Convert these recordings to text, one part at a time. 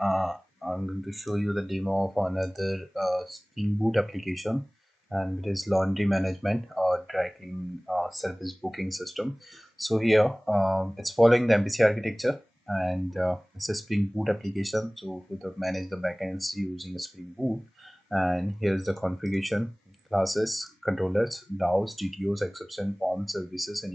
uh, I'm going to show you the demo of another uh, Spring Boot application and it is laundry management or tracking uh, service booking system. So here um, it's following the MVC architecture and uh, it's a Spring Boot application. So we to manage the backends using a Spring Boot and here's the configuration classes, controllers, DAOs, DTOs, exception, forms, services and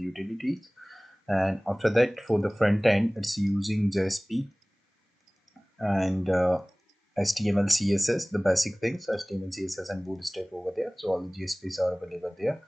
utilities. And after that for the front end, it's using JSP and uh, HTML, CSS, the basic things, HTML, CSS, and Bootstrap over there. So all the JSPs are available there.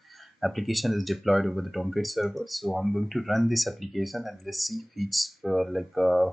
Application is deployed over the Tomcat server. So I'm going to run this application and let's see features uh, like uh,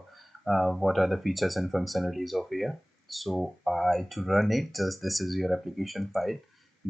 uh, what are the features and functionalities of here. So I to run it, just this is your application file.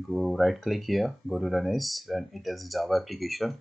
Go right click here, go to run as run it as a Java application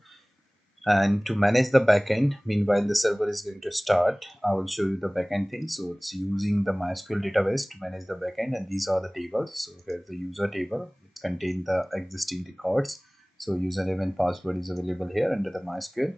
and to manage the backend meanwhile the server is going to start. I will show you the backend thing. So it's using the mysql database to manage the backend and these are the tables. So here's the user table. It contains the existing records. So username and password is available here under the mysql.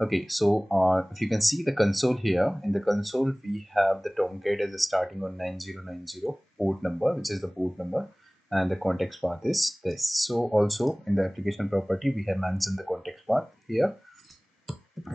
Okay so uh, if you can see the console here in the console we have the tomcat as starting on 9090 port number which is the port number and the context path is this. So also in the application property we have mentioned the context path here.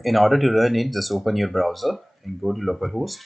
In order to run it just open your browser and go to localhost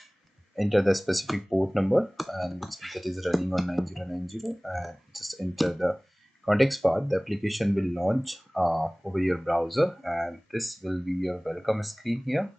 enter the specific port number and that is running on 9090 and just enter the context path. The application will launch uh, over your browser and this will be your welcome screen here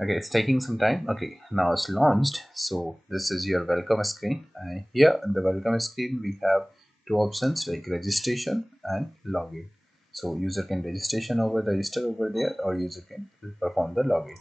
okay it's taking some time. Okay now it's launched. So this is your welcome screen. And here in the welcome screen we have two options like registration and login. So user can registration over register over there or user can perform the login.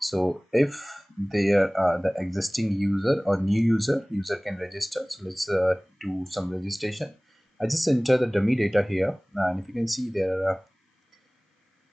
So if they are the existing user or new user user can register. So let's uh, do some registration. I just enter the dummy data here. And if you can see there are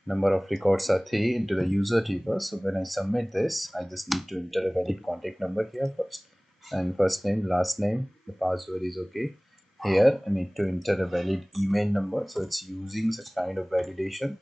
number of records are 3 into the user table. So when I submit this I just need to enter a valid contact number here first. And first name last name the password is okay. Here I need to enter a valid email number. So it's using such kind of validation.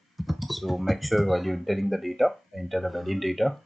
So make sure while you're entering the data enter a valid data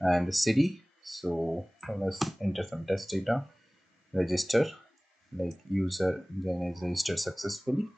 and the city. So let's enter some test data. Register like user then is registered successfully.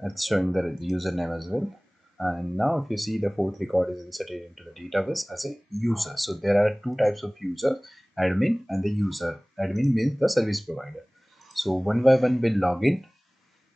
That's showing the username as well and now if you see the fourth record is inserted into the database as a user. So there are two types of users admin and the user. Admin means the service provider. So one by one we'll log in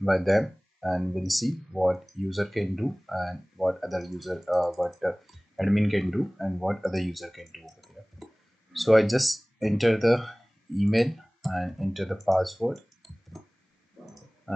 by them and we'll see what user can do and what other user uh, what uh, admin can do and what other user can do over there. So i just enter the email and enter the password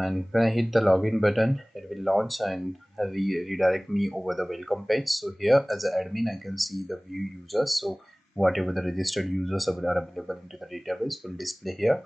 and when I hit the login button it will launch and re redirect me over the welcome page. So here as an admin I can see the view users. So whatever the registered users are available into the database will display here.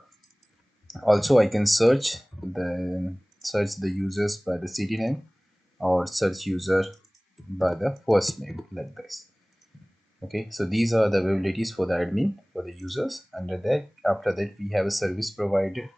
Also I can search the search the users by the city name or search user by the first name like this. Okay so these are the availabilities for the admin for the users. Under that after that we have a service provider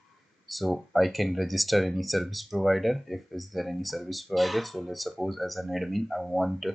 so i can register any service provider if is there any service provider. So let's suppose as an admin i want to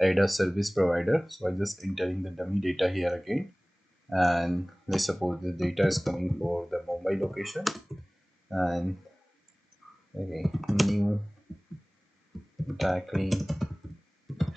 add a service provider. So i just entering the dummy data here again. And let's suppose the data is coming for the mumbai location. And okay new tackling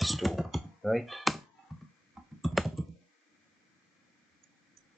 store right?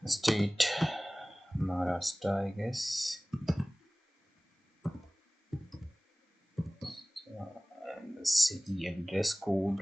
State Maharashtra I guess city and dress code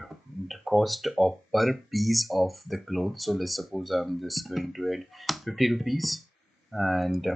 the cost of per piece of the clothes. So let's suppose i'm just going to add 50 rupees and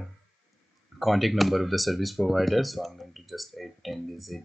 contact number of the service provider. So i'm going to just add 10 digit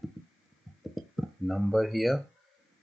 number here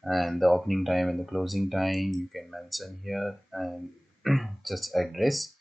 and the opening time and the closing time you can mention here and just address.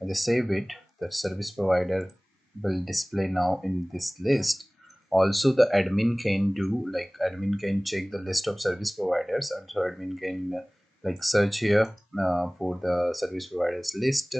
And just save it. The service provider will display now in this list also the admin can do like admin can check the list of service providers and so admin can uh, like search here uh, for the service providers list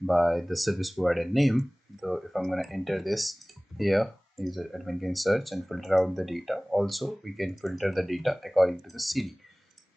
by the service provider name. So if i'm going to enter this here user admin can search and filter out the data. Also we can filter the data according to the city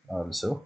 also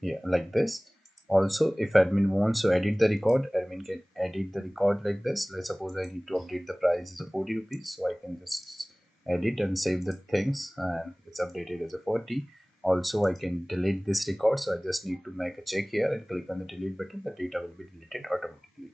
yeah like this. Also if admin wants to edit the record admin can edit the record like this. Let's suppose i need to update the price a 40 rupees so i can just edit and save the things and it's updated as a 40 also i can delete this record so i just need to make a check here and click on the delete button. The data will be deleted automatically.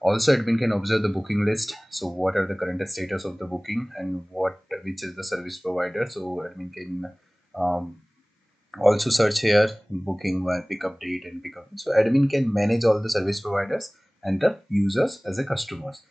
Also admin can observe the booking list. So what are the current status of the booking and what which is the service provider? So admin can um, also search here booking by pickup date and pickup. So admin can manage all the service providers and the users as a customers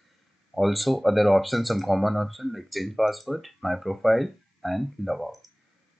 also other options some common option like change password my profile and log out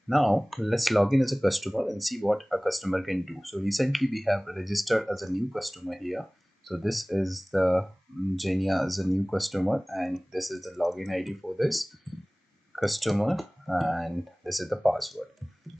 now let's log in as a customer and see what a customer can do. So recently we have registered as a new customer here. So this is the mm, Genia as a new customer and this is the login ID for this customer and this is the password.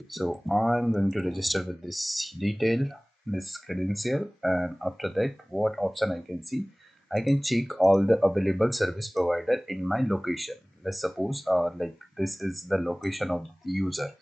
So I'm going to register with this detail this credential and after that what option I can see I can check all the available service provider in my location. Let's suppose uh, like this is the location of the user.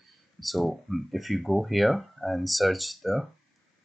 So mm, if you go here and search the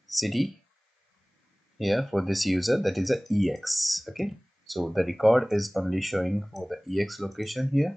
city here for this user that is a ex okay? So the record is only showing for the ex location here.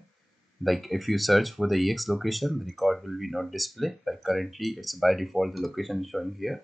Like if you search for the ex location the record will be not display like currently it's by default the location is showing here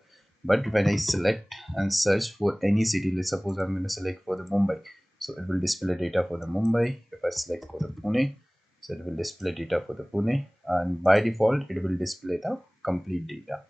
but when i select and search for any city let's suppose i'm going to select for the mumbai. So it will display data for the mumbai. If i select for the pune so it will display data for the pune. And by default it will display the complete data.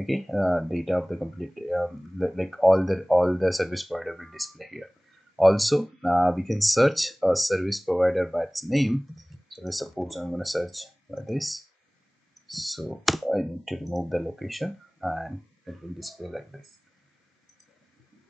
Okay uh, data of the complete um, like all the all the service provider will display here. Also uh, we can search a service provider by its name. So let's suppose i'm going to search by this. So i need to remove the location and it will display like this.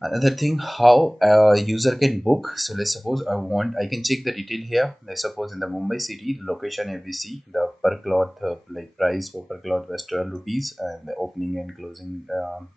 Another thing how a user can book. So let's suppose i want i can check the detail here. Let's suppose in the mumbai city the location abc the per cloth uh, like price for per cloth was 12 rupees and the opening and closing um,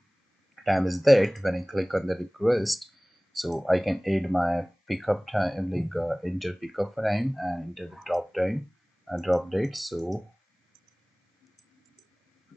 time is that when i click on the request. So i can add my pickup time like uh, enter pickup time and enter the drop time and drop date. So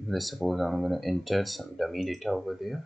let's suppose i'm going to enter some dummy data over there.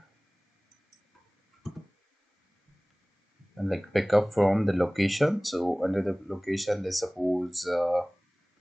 And like pick up from the location. So under the location let's suppose uh,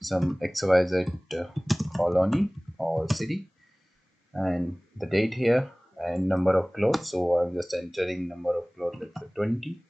some xyz uh, colony or city. And the date here and number of clothes. So i'm just entering number of clothes let's say 20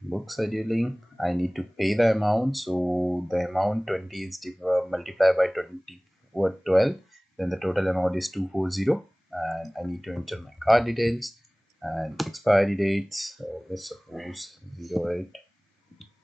book scheduling i need to pay the amount. So the amount 20 is uh, multiplied by 20 or 12 then the total amount is 240 and i need to enter my card details and expiry dates. So let's suppose 08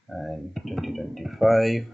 and 2025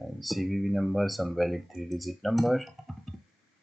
and CVV number some valid three digit number.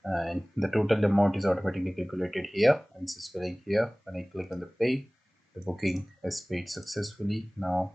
And the total amount is automatically calculated here and it's displaying here. When I click on the pay the booking is paid successfully. Now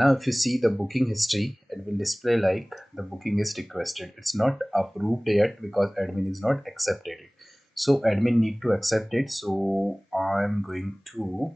now if you see the booking history it will display like the booking is requested. It's not approved yet because admin is not accepted it. So admin need to accept it. So i'm going to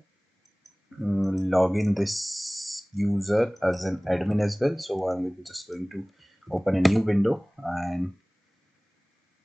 um, log in this user as an admin as well. So i'm just going to open a new window and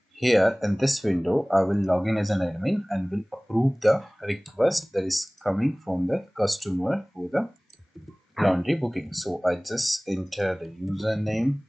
here in this window i will log in as an admin and will approve the request that is coming from the customer for the laundry booking. So i just enter the username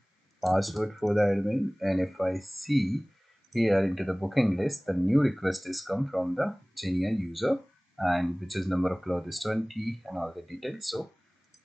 password for the admin and if i see here into the booking list the new request is come from the Genia user and which is number of clothes is 20 and all the details. So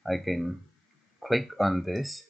I can click on this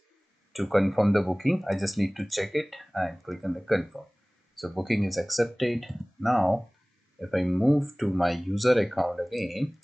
to confirm the booking. I just need to check it and click on the confirm. So booking is accepted. Now if I move to my user account again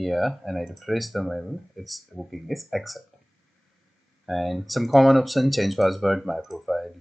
here and I refresh the mail its booking is accepted. And some common option change password my profile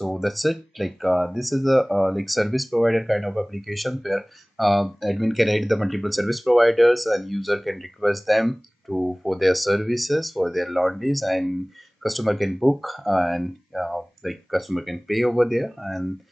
so that's it. Like uh, this is a uh, like service provider kind of application where uh, admin can add the multiple service providers and user can request them to for their services for their laundries and customer can book and uh, like customer can pay over there. And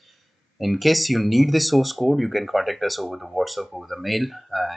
in case you need the source code you can contact us over the whatsapp over the mail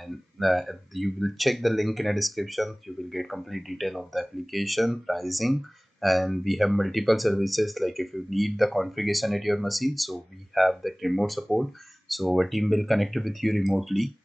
and uh, you will check the link in the description. You will get complete detail of the application pricing and we have multiple services like if you need the configuration at your machine so we have the remote support. So our team will connect with you remotely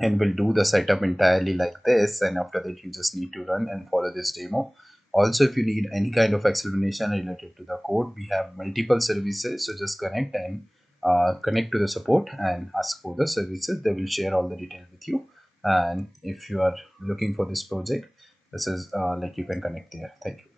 and we'll do the setup entirely like this and after that you just need to run and follow this demo. Also if you need any kind of explanation related to the code we have multiple services so just connect and uh, connect to the support and ask for the services they will share all the detail with you. And if you are looking for this project this is uh, like you can connect there. Thank you